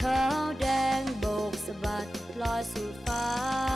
ขาวแดงโบกสะบัดลอยสู่ฟ้า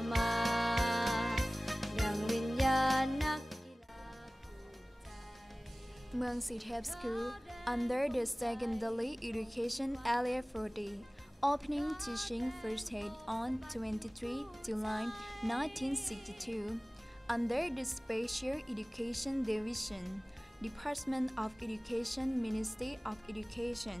Gyeongmyeon City High School under the Secondary Education Area 40, opening teaching first aid on 23 July 1962 under the Special Education Division, Department of Education, Ministry of Education,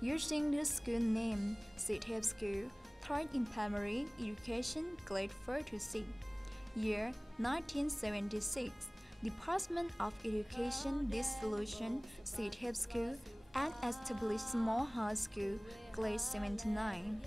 using the school name City High School, third in primary education, grade 4 to 6, year 1976. Department of Education dissolution Sitep School and established Small high School, grade 79.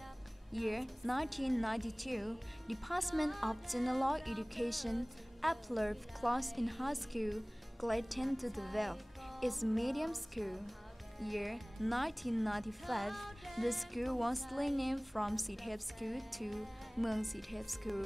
Year 1992, Department of General Education applied class in high school, grade 10 to 12, is medium school. Year 1995, the school was renamed from Sitep School to Muang Sitep School,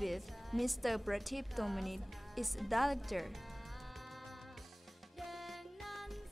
with Mr. Pratip Dominic its director.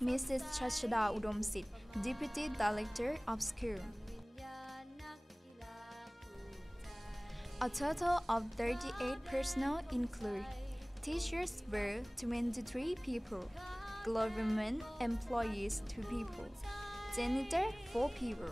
Mrs. Chachada Udomsit, Deputy Director of School. A total of 38 personnel include teachers were 23 people, government employees 2 people, janitor 4 people,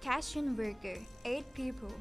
cashier worker 8 people,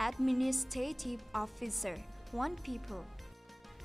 administrative officer 1 people,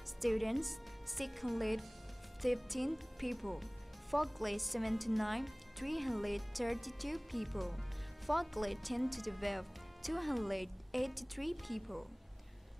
students 615 people, for grade 79 332 people, for grade 10 to 12 283 people.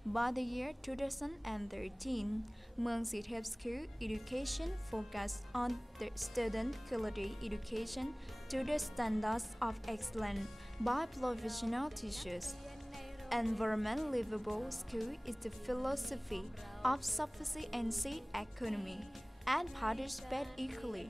By the year 2013, Muang Sitep School Education focused on the student quality education to the standards of excellence by professional teachers. Environment Livable School is the philosophy of sufficiency economy and participate equally.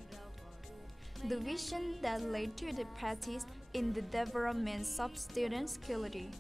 The vision that led to the practice in the development of students' quality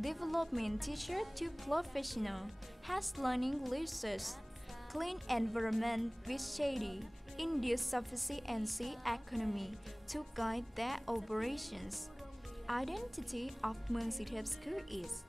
development teacher to professional has learning research, clean environment with shady, induce sufficiency economy to guide their operations. Identity of Muang Sitep School is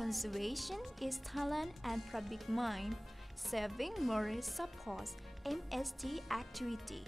conservation is talent and public mind, serving moral support, MST activity.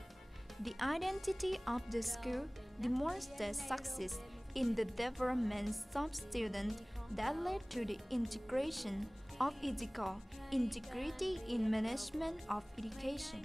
The identity of the school demonstrates success in the development of students that led to the integration of ethical integrity in management of education.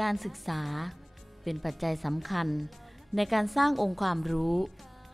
การศึกษาเป็นปัจจัยสำคัญในการสร้างองค์ความรู้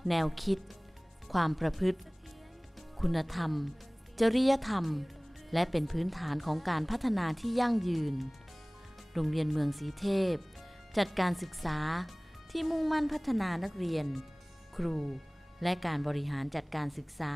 แนวคิด ความประพฤติ คุณธรรม จริยธรรม และเป็นพื้นฐานของการพัฒนาที่ยั่งยืน โรงเรียนเมืองสีเทพ จัดการศึกษาที่มุ่งมั่นพัฒนานักเรียน ครู และการบริหารจัดการศึกษา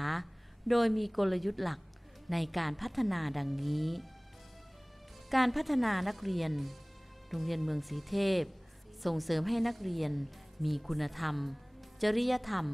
โดยมีกลยุทธ์หลักในการพัฒนาดังนี้ การพัฒนานักเรียน โรงเรียนเมืองสีเทพ ส่งเสริมให้นักเรียนมีคุณธรรม จริยธรรม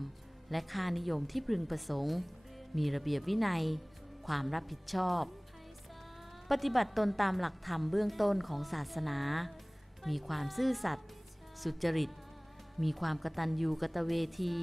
และค่านิยมที่พึงประสงค์ มีระเบียบวินัย ความรับผิดชอบ ปฏิบัติตนตามหลักธรรมเบื้องต้นของศาสนา มีความซื่อสัตย์สุจริต มีความกตัญญูกตเวที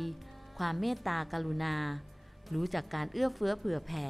ความเมตตากรุณา รู้จักการเอื้อเฟื้อเผื่อแผ่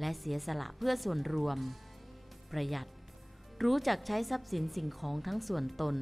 และเสียสละเพื่อส่วนรวม ประหยัด รู้จักใช้ทรัพย์สินสิ่งของทั้งส่วนตน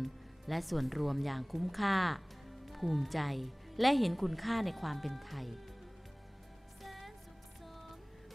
และส่วนรวมอย่างคุ้มค่า ภูมิใจและเห็นคุณค่าในความเป็นไทย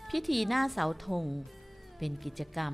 พิธีหน้าเสาธง เป็นกิจกรรม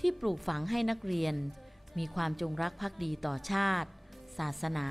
ที่ปลูกฝังให้นักเรียน มีความจงรักภักดีต่อชาติ ศาสนา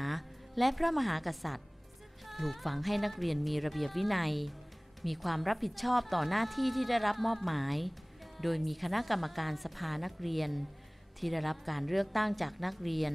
และพระมหากษัตริย์ ปลูกฝังให้นักเรียนมีระเบียบวินัย มีความรับผิดชอบต่อหน้าที่ที่ได้รับมอบหมาย โดยมีคณะกรรมการสภานักเรียน ที่ได้รับการเลือกตั้งจากนักเรียน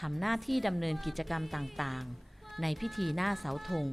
ทำหน้าที่ดำเนินกิจกรรมต่างๆ ในพิธีหน้าเสาธง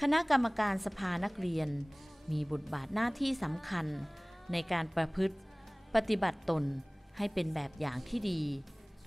คณะกรรมการสภานักเรียน มีบทบาทหน้าที่สำคัญในการประพฤติปฏิบัติตนให้เป็นแบบอย่างที่ดี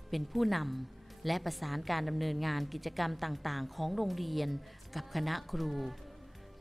เป็นผู้นำและประสานการดำเนินงานกิจกรรมต่างๆ ของโรงเรียนกับคณะครู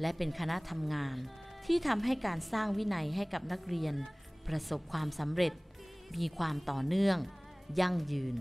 และเป็นคณะทำงานที่ทำให้การสร้างวินัยให้กับนักเรียน ประสบความสำเร็จ มีความต่อเนื่อง ยั่งยืน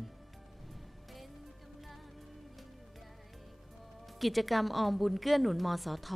กิจกรรมออมบุญเกื้อหนุนมสท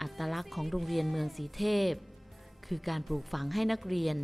อัตลักษณ์ของโรงเรียนเมืองสีเทพ คือการปลูกฝังให้นักเรียน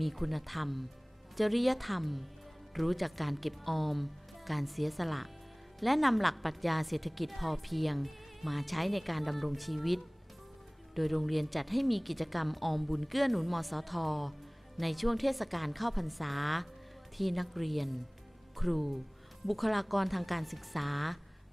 มีคุณธรรม จริยธรรม รู้จักการเก็บออม การเสียสละ และนำหลักปรัชญาเศรษฐกิจพอเพียง มาใช้ในการดำรงชีวิต โดยโรงเรียนจัดให้มีกิจกรรมออมบุญเกื้อหนุนมสท ในช่วงเทศกาลเข้าพรรษา ที่นักเรียน ครู บุคลากรทางการศึกษา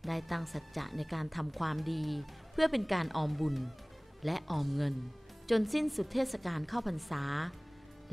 ได้ตั้งสัจจะในการทำความดี เพื่อเป็นการออมบุญ และออมเงิน จนสิ้นสุดเทศกาลเข้าพรรษา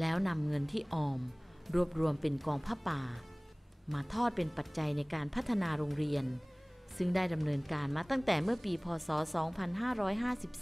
แล้วนำเงินที่ออม รวบรวมเป็นกองผ้าป่า มาทอดเป็นปัจจัยในการพัฒนาโรงเรียน ซึ่งได้ดำเนินการมาตั้งแต่เมื่อปีพศ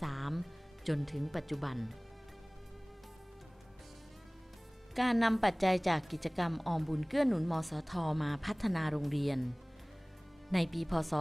2553 จนถึงปัจจุบัน การนำปัจจัยจากกิจกรรมออมบุญเกื้อหนุนมสทมาพัฒนาโรงเรียน ในปีพศ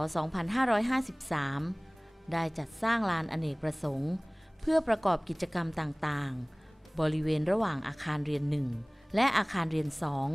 2553 ได้จัดสร้างลานอเนกประสงค์ เพื่อประกอบกิจกรรมต่างๆ บริเวณระหว่างอาคารเรียน 1 และอาคารเรียน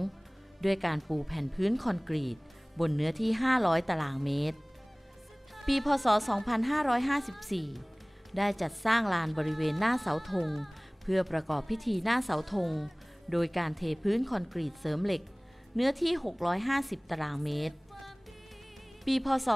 2 ด้วยการปูแผ่นพื้นคอนกรีต บนเนื้อที่ 500 ตารางเมตร ปีพศ 2554 ได้จัดสร้างลานบริเวณหน้าเสาธง เพื่อประกอบพิธีหน้าเสาธง โดยการเทพื้นคอนกรีตเสริมเหล็ก เนื้อที่ 650 ตารางเมตร ปีพศ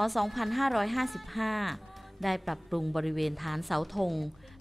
2555 ได้ปรับปรุงบริเวณฐานเสาธง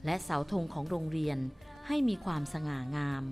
และเสาธงของโรงเรียนให้มีความสง่างาม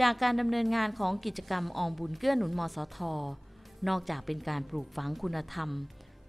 จากการดำเนินงานของกิจกรรมออมบุญเกื้อหนุนมสท นอกจากเป็นการปลูกฝังคุณธรรม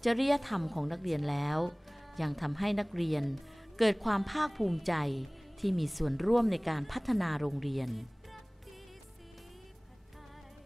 จริยธรรมของนักเรียนแล้ว ยังทำให้นักเรียนเกิดความภาคภูมิใจ ที่มีส่วนร่วมในการพัฒนาโรงเรียน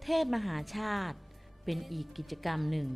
เทศมหาชาติ เป็นอีกกิจกรรมหนึ่ง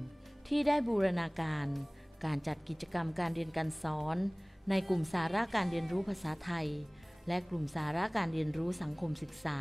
ที่ได้บูรณาการ การจัดกิจกรรมการเรียนการสอน ในกลุ่มสาระการเรียนรู้ภาษาไทย และกลุ่มสาระการเรียนรู้สังคมศึกษา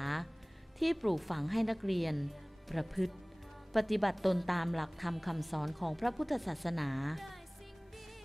ที่ปลูกฝังให้นักเรียน ประพฤติ ปฏิบัติตนตามหลักธรรมคำสอนของพระพุทธศาสนา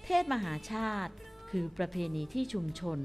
เทศมหาชาติ คือประเพณีที่ชุมชน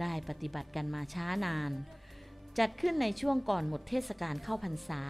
ได้ปฏิบัติกันมาช้านาน จัดขึ้นในช่วงก่อนหมดเทศกาลเข้าพรรษา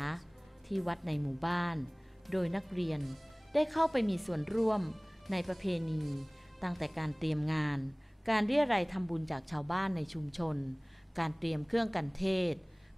ที่วัดในหมู่บ้าน โดยนักเรียนได้เข้าไปมีส่วนร่วมในประเพณี ตั้งแต่การเตรียมงาน การเรียรายทำบุญจากชาวบ้านในชุมชน การเตรียมเครื่องกันเทศ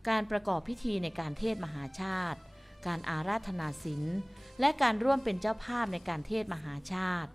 การประกอบพิธีในการเทศมหาชาติ การอาราธนาศีลและการร่วมเป็นเจ้าภาพในการเทศมหาชาติ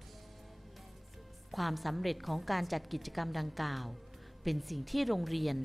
ความสำเร็จของการจัดกิจกรรมดังกล่าว เป็นสิ่งที่โรงเรียน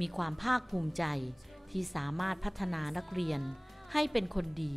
มีความภาคภูมิใจที่สามารถพัฒนานักเรียน ให้เป็นคนดี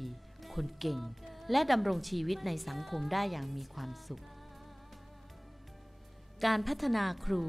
คนเก่ง และดำรงชีวิตในสังคมได้อย่างมีความสุข การพัฒนาครู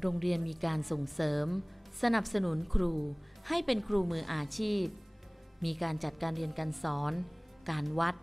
โรงเรียนมีการส่งเสริม สนับสนุนครูให้เป็นครูมืออาชีพ มีการจัดการเรียนการสอน การวัด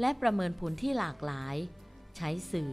และประเมินผลที่หลากหลาย ใช้สื่อ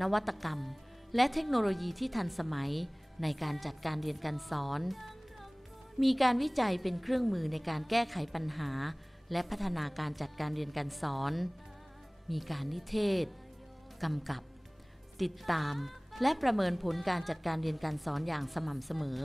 นวัตกรรม และเทคโนโลยีที่ทันสมัยในการจัดการเรียนการสอน มีการวิจัยเป็นเครื่องมือในการแก้ไขปัญหา และพัฒนาการจัดการเรียนการสอน มีการนิเทศกำกับ ติดตาม และประเมินผลการจัดการเรียนการสอนอย่างสม่ำเสมอ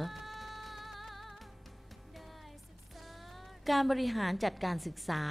การบริหารจัดการศึกษา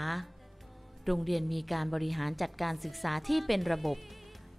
โรงเรียนมีการบริหารจัดการศึกษาที่เป็นระบบ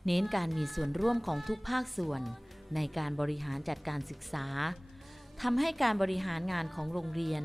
เน้นการมีส่วนร่วมของทุกภาคส่วนในการบริหารจัดการศึกษาทำให้การบริหารงานของโรงเรียน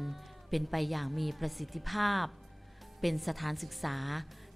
เป็นไปอย่างมีประสิทธิภาพ เป็นสถานศึกษา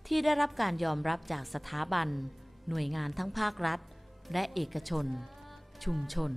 ที่ได้รับการยอมรับจากสถาบัน หน่วยงานทั้งภาครัฐ และเอกชน ชุมชน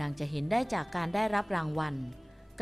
ดังจะเห็นได้จากการได้รับรางวัล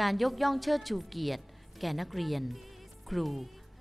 การยกย่องเชิดชูเกียรติ แก่นักเรียน ครู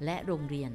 และโรงเรียน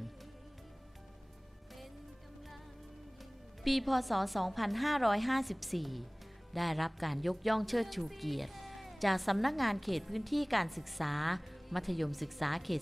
ปีพศ 2554 ได้รับการยกย่องเชิดชูเกียรติ จากสำนักงานเขตพื้นที่การศึกษา มัธยมศึกษาเขต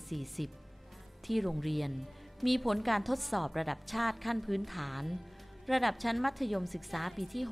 40 ที่โรงเรียนมีผลการทดสอบระดับชาติขั้นพื้นฐาน ระดับชั้นมัธยมศึกษาปีที่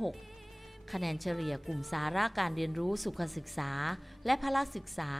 6 คะแนนเฉลี่ยกลุ่มสาระการเรียนรู้สุขศึกษา และพละศึกษา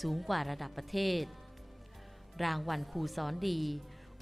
สูงกว่าระดับประเทศ รางวัลครูสอนดี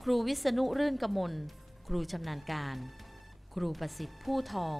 ครูวิษณุรื่นกมล ครูชำนาญการ ครูประสิทธิ์ผู้ทอง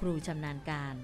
ครูชำนาญการ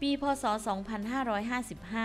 ปีพศ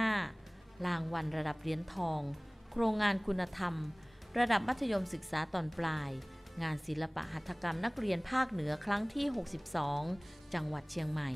2555 รางวัลระดับเหรียญทอง โครงงานคุณธรรม ระดับมัธยมศึกษาตอนปลาย งานศิลปะหัตถกรรมนักเรียนภาคเหนือครั้งที่ 62 จังหวัดเชียงใหม่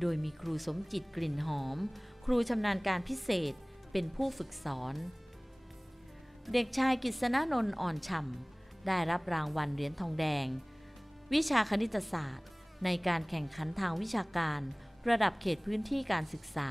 โดยมีครูสมจิตกลิ่นหอม ครูชำนาญการพิเศษเป็นผู้ฝึกสอน เด็กชายกิษณนนท์อ่อนฉ่ำได้รับรางวัลเหรียญทองแดง วิชาคณิตศาสตร์ ในการแข่งขันทางวิชาการ ระดับเขตพื้นที่การศึกษา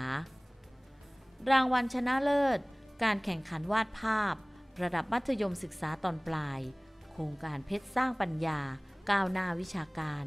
รางวัลชนะเลิศ การแข่งขันวาดภาพ ระดับมัธยมศึกษาตอนปลาย โครงการเพชรสร้างปัญญา ก้าวหน้าวิชาการ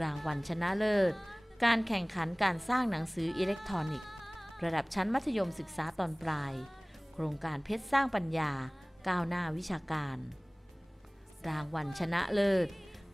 รางวัลชนะเลิศ การแข่งขันการสร้างหนังสืออิเล็กทรอนิกส์ ระดับชั้นมัธยมศึกษาตอนปลาย โครงการเพชรสร้างปัญญา ก้าวหน้าวิชาการ รางวัลชนะเลิศ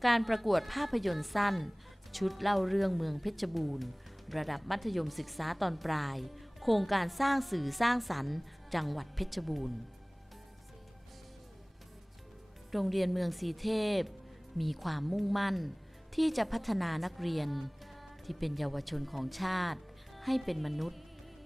การประกวดภาพยนตร์สั้น ชุดเล่าเรื่องเมืองเพชรบูรณ์ ระดับมัธยมศึกษาตอนปลาย โครงการสร้างสื่อสร้างสรรค์ จังหวัดเพชรบูรณ์ โรงเรียนเมืองสีเทพ มีความมุ่งมั่นที่จะพัฒนานักเรียน ที่เป็นเยาวชนของชาติ ให้เป็นมนุษย์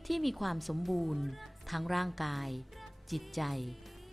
ที่มีความสมบูรณ์ ทั้งร่างกาย จิตใจ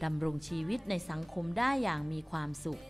ดำรงชีวิตในสังคมได้อย่างมีความสุข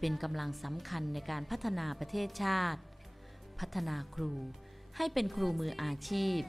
เป็นกำลังสำคัญในการพัฒนาประเทศชาติ พัฒนาครูให้เป็นครูมืออาชีพ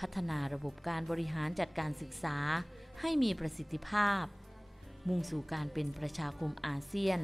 พัฒนาระบบการบริหารจัดการศึกษาให้มีประสิทธิภาพ มุ่งสู่การเป็นประชาคมอาเซียน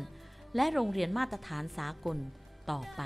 และโรงเรียนมาตรฐานสากลต่อไป